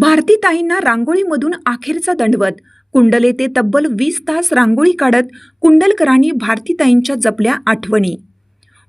भारतीताईंना रांगोळीमधून अखेरचा दंडवत. कुंडल येथे तब्बल वीस तास रांगोळी काढत कुंडलकरांनी भारतीताईंच्या जपल्या आठवणी.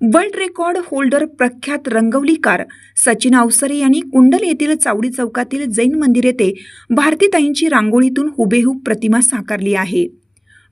वर्ल्ड रेकॉर्ड होल्डर प्रख्यात रंगवलीकार सचिन अवसरे यांनी कुंडल येथील चावडी चौकातील जैन मंदिर येथे भारतीताईंची रांगोळीतून हुबेहूब प्रतिमा साकारली आहे.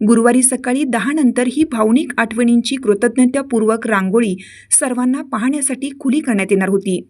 गुरुवारी सकाळी दहा नंतर ही भावनिक आठवणींची कृतज्ञतापूर्वक रांगोळी सर्वांना पाहण्यासाठी खुली करण्यात येणार होती.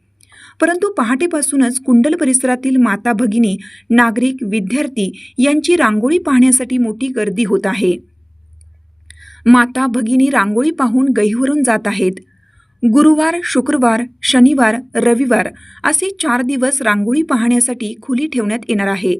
परंतु पहाटेपासूनच कुंडल परिसरातील माता भगिनी नागरिक विद्यार्थी यांची रांगोळी पाहण्यासाठी मोठी गर्दी होत आहे. माता भगिनी रांगोळी पाहून गहिवरून जात आहेत. गुरुवार शुक्रवार शनिवार रविवार असे चार दिवस रांगोळी पाहण्यासाठी खुली ठेवण्यात येणार आहे.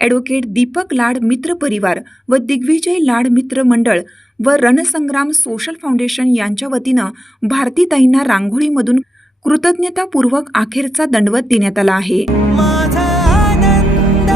ॲडव्होकेट दीपक लाड मित्र परिवार व दिग्विजय लाड मित्र मंडळ व रणसंग्राम सोशल फाउंडेशन यांच्या वतीनं भारतीताईंना रांगोळीमधून कृतज्ञतापूर्वक अखेरचा दंडवत देण्यात आला आहे. माझा आनंद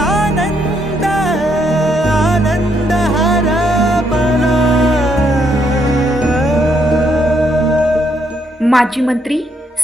आनंद आनंद हरपला माजी मंत्री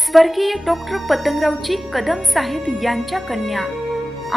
स्वर्गीय डॉक्टर पतंगरावजी कदम साहेब यांच्या कन्या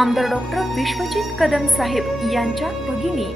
आमदार डॉक्टर विश्वजित कदम साहेब यांच्या भगिनी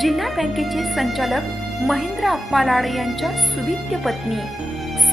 जिल्हा बँकेचे संचालक महेंद्र अप्पा लाड यांच्या सुविद्य पत्नी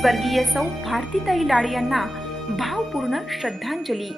स्वर्गीय सौ भारतीताई लाड यांना भावपूर्ण श्रद्धांजली.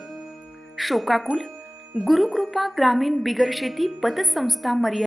शोकाकुल गुरुकृपा ग्रामीण बिगरशेती पतसंस्था मर्यादा